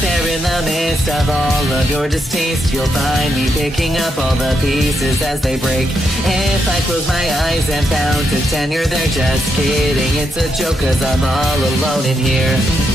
there in the midst of all of your distaste. You'll find me picking up all the pieces as they break. If I close my eyes and found a tenure, they're just kidding. It's a joke cause I'm all alone in here.